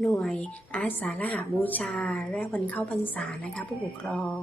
หน่วยอาสาฬหบูชา และวันเข้าพรรษานะคะผู้ปกครอง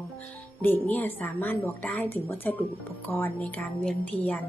เด็กเนี่ยสามารถบอกได้ถึงวัสดุอุปกรณ์ในการเวียนเทียน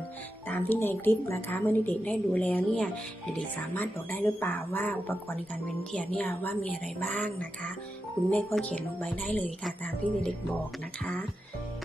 ตามที่ในคลิปนะคะ เมื่อเด็กๆได้ดูแล้วเนี่ยเด็กๆสามารถบอกได้หรือเปล่าว่าอุปกรณ์ในการเวียนเทียนเนี่ยว่ามีอะไรบ้างนะคะ คุณแม่ก็เขียนลงไปได้เลยค่ะ ตามที่เด็กๆบอกนะคะ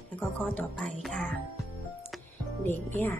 แล้วก็ข้อต่อไปค่ะ เด็กเนี่ย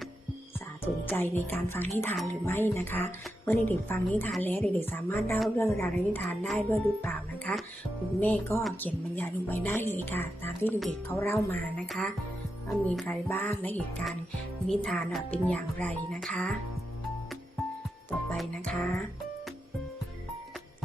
สนใจในการฟังนิทานหรือไม่นะคะ เมื่อเด็กๆฟังนิทานแล้วเด็กๆสามารถเล่าเรื่องราวในนิทานได้ด้วยหรือเปล่านะคะ คุณแม่ก็เขียนบรรยายลงไปได้เลยค่ะตามที่เด็กๆเขาเล่ามานะคะว่ามีใครบ้างและเหตุการณ์นิทานเป็นอย่างไรนะคะ ต่อไปนะคะ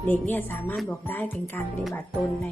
เด็กเนี่ยสามารถบอกได้ถึงการปฏิบัติตนใน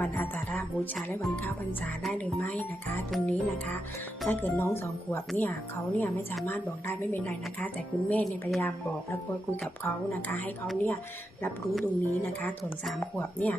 วันอาสาฬหบูชาและวันเข้าพรรษาได้หรือไม่นะคะ ตรงนี้นะคะ ถ้าเกิดน้องสองขวบเนี่ยเขาเนี่ยไม่สามารถบอกได้ไม่เป็นไรนะคะ แต่คุณแม่เนี่ยพยายามบอกแล้วก็คุยกับเขานะคะ ให้เขาเนี่ยรับรู้ตรงนี้นะคะส่วนสามขวบเนี่ย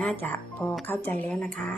น่าจะพอเข้าใจแล้วนะคะ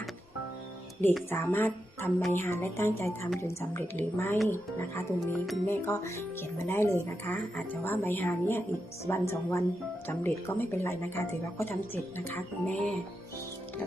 เด็กสามารถทำใบหานและตั้งใจทำจนสำเร็จหรือไม่นะคะ ตรงนี้คุณแม่ก็เขียนมาได้เลยนะคะ อาจจะว่าใบหานเนี่ยอีกวันสองวันสำเร็จก็ไม่เป็นไรนะคะถือว่าก็ทำเสร็จนะคะคุณแม่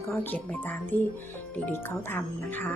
ก็เขียนไปตามที่เด็กๆเขาทำนะคะ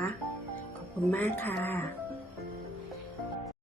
ขอบคุณมากค่ะ